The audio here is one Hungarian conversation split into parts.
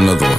another one.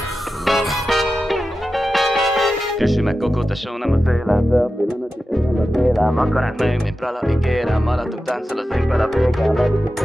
Kössi meg kokó, tesó, nem az a pillanatnyi öröm az élem Akar átmegyünk, mint prala, ígérem Maradtunk táncol az a végén Levitt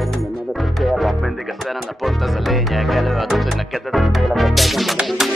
a a a pont ez a lényeg. Előadod, hogy neked ez az élet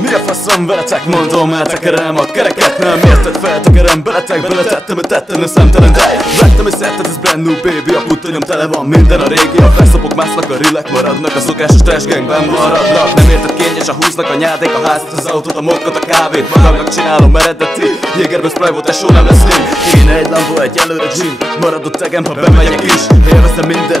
a faszom veletek, mondom, eltekerem a kereket Nem érted, feltekerem, beletek, beletettem, tettem a szemtelen de Vettem egy szettet, ez brand new baby, a putonyom tele van minden a régi A feszopok másznak, a rilek maradnak, a szokásos trash maradnak. Nem érted, kényes, a húznak a nyádék, a házat, az autót, a mokkot, a kávét. Magamnak csinálom eredeti, jégerbe spray volt, esó nem lesz link Kéne egy lambó, egy előre gin, maradott tegem, ha bemegyek is. Élvezem minden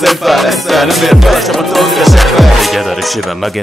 szemfár, eszel, nem ér fel a csapatot, de se fel. Figyeld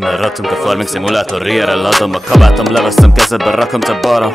a a ratunk, a farming szimulátor, riere adom a kabátom, leveszem kezedbe, rakom te balra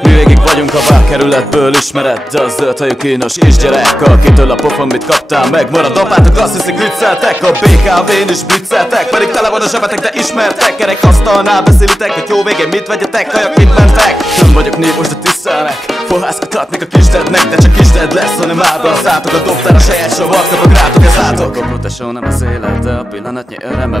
mi végig vagyunk a várkerületből ismered De az zöld hajú kínos kisgyerek Akitől a pofon mit kaptál meg Marad apátok azt hiszik vicceltek A BKV-n is blitzeltek Pedig tele van a zsebetek de ismertek. Kerek asztalnál beszélitek Hogy jó végén mit vegyetek Hajak mit mentek. Nem vagyok népos de tisztelnek Fohászkodhatnék a kisdednek De csak kisded lesz hanem ábra Szálltok a dobtár a saját savat Kapok rátok ez átok Kokó tesó nem az élet De a pillanatnyi örömmel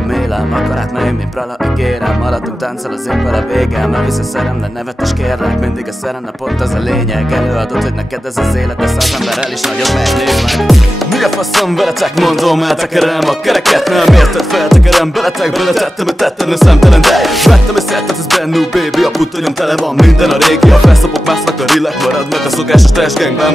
mélem Akar átmegyünk mint prala ígérem Maradtunk táncol az impel a végem Mert visszaszerem de nevet is kérlek Mindig a szerene pont az a lényeg. Előadod, hogy neked ez az élet De száz ember is nagyon megnéz meg Mi a faszom veletek, mondom, eltekerem a kereket Nem érted, feltekerem, beletek, beletettem, tettem, a szemtelen de Vettem egy szettet, ez new baby A putonyom tele van minden a régi. A felszopok másznak, a rilek maradnak A szokásos trash gangben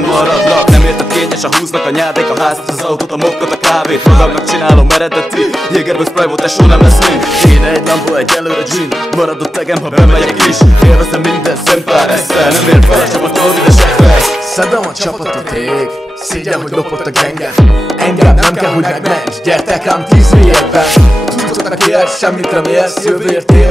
maradnak Nem érted, kényes, a húznak a nyádék A házat, az autót, a mokkot, a kávét. Magamnak csinálom eredeti Jégerbe spray volt, esó nem lesz link Kéne egy lambó, egy előre gin Maradott tegem, ha bemegyek is. Élvezem minden szempár, eszel Nem ér fel a csapatot, de se fel Szedem a csapatot ég Szégyen, hogy lopott a genget Engem nem kell, hogy megments Gyertek rám tíz mélyekben Tudtoknak él, semmit nem élsz Jövőért én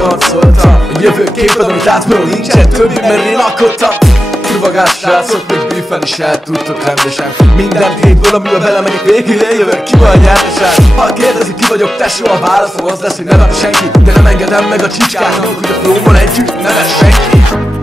harcoltam A jövő képed, amit látsz, nincsen többi, mert én alkottam Kurvagás srácok, még bífen is el tudtok rendesen. Minden tétből, amivel belemegyek végül eljövök, ki van nyertesen Ha kérdezik ki vagyok tesó, a válaszom az lesz, hogy nem senki. De nem engedem meg a csicskának, hogy a flowban együtt neves senki.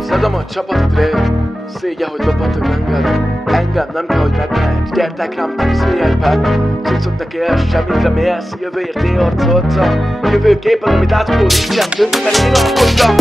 Szedem a csapatot rég Szégyen, hogy lopottak enged Engem nem kell, hogy megmenj Gyertek rám tíz mélyekben Cuccoknak él, semmit nem élsz. Jövőért én harcoltam. Jövőképpen, amit átkodó nincsen többi, mert én alkottam.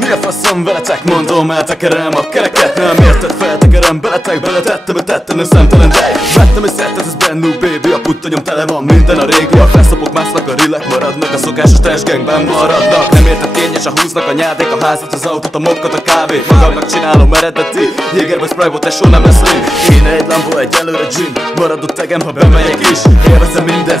A faszom veletek, mondom, eltekerem a kereket. Nem érted, feltekerem, beletek, beletettem, tettem, a szemtelen. Vettem egy szettet, ez brand new puttonyom tele van minden a régi A felszopok másznak, a rilek maradnak A szokásos trash gangben maradnak. Nem érted, kényes, a húznak a nyádék A házat, az autót, a mokkot, a kávét Magamnak csinálom eredeti Jégerbe spray volt, esó nem lesz link Kéne egy lambó, egy előre gin. Maradott tegem, ha bemegyek is. Élvezem minden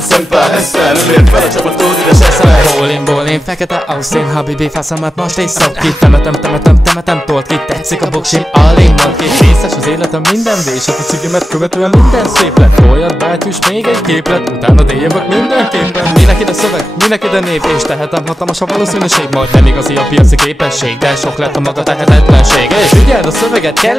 szempár Eszel, nem ér fel a csapatot, ide se szel Bólin, bólin, fekete Austin, habibi, faszomat most is szok ki. Temetem, temetem, temetem, tolt ki. Tetszik a boksim, alin van ki. Részes az életem minden vésat A cigimet követően minden szép lett. Olyat bátyus, még egy képlet Utána déjövök mindenképpen. Minek ide szöveg, minek ide név És tehetem hatalmas a valószínűség Majd nem igazi a piaci képesség De sok lett a maga tehetetlenség. És ügyeld a szöveget, kell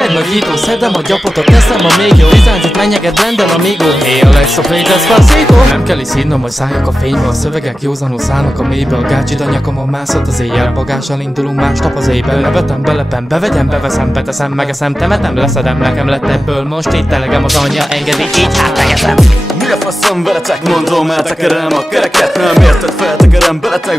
egy nagyító Szedem a gyapotot, teszem a még jó Bizánzit menyeget, blendel amigo Hey Alexa, play despacito Nem kell is hinnom, hogy szálljak a fénybe A szövegek józanul szállnak a mélybe A gácsid a nyakamon mászott az éjjel. Bagással indulunk más tap az éjbe Levetem, belepem, bevegyem, beveszem, beteszem Megeszem, temetem, leszedem, nekem lett ebből. Most itt telegem az anyja, engedi, így hát megeszem Mi a faszom veletek, mondom, eltekerem a kereket. Nem érted, feltekerem, beletek,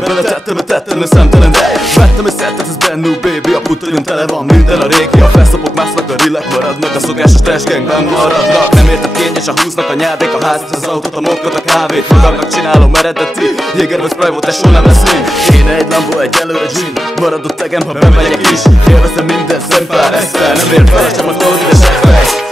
beletettem, tettem, a szemtelen. De Vettem egy szettet, ez brand new baby A putonyom tele van minden a régi. A felszopok másznak, a rilek maradnak A szokásos trash gangben maradnak. Nem érted, kényes, a húznak a nyádék A házat, az autót, a mokkot, a kávét. Magamnak csinálom eredeti Jégerbe spray volt, esó nem lesz link Kéne egy lambó, egy előre gin Maradott tegem, ha bemegyek is. Élvezem minden szempár Eszel, nem ér fel a csapatot, ide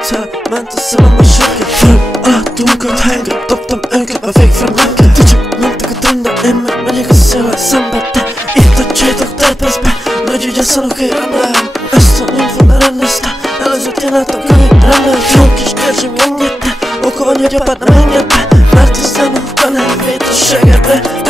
Tengertől ment a szalom a söket Föl alattunkat henget Dobtam őket a végfremlenket Ti csak mentek a tunda Én meg megyek a szélvel szembe Te itt a csétok terpezbe Nagy ügy a szalok egy rendelem Ezt a nyomfon lerendezte Előzött jelentem kövé rendelt Jó kis kerzsim engedte Oka van, hogy apád nem engedte Mert nem a nevét a segedre Te jöttél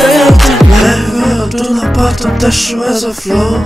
Lehű a Dunaparton tesó ez a flow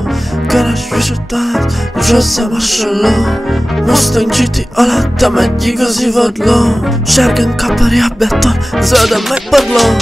Keres visatát, most hozzám hasonló Mustang GT alattam egy igazi vadló. Sárgán kaparja beton, zölden megpadló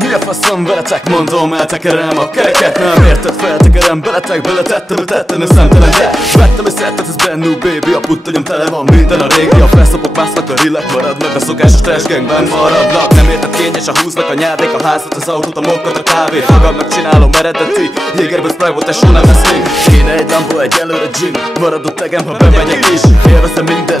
Mi a faszom veletek, mondom, eltekerem a kereket Nem érted, feltekerem, beletek, beletettem, tettem, szemtelen De vettem egy szettet, ez new baby A puttonyom tele van minden a régi A felszopok másznak, a rillek maradnak A szokásos trash gangben maradnak. Nem érted, kényes a húznak a nyárdék A házat, az autót, a mokkat, a kávét Magamnak csinálom eredeti. Jégerből volt, tesó nem lesz még. Kéne egy lambó, egy előre gin Maradott tegem, ha bemegyek is. Élvezem minden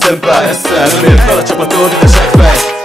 szempár eszem Miért fel a csapatod, de fej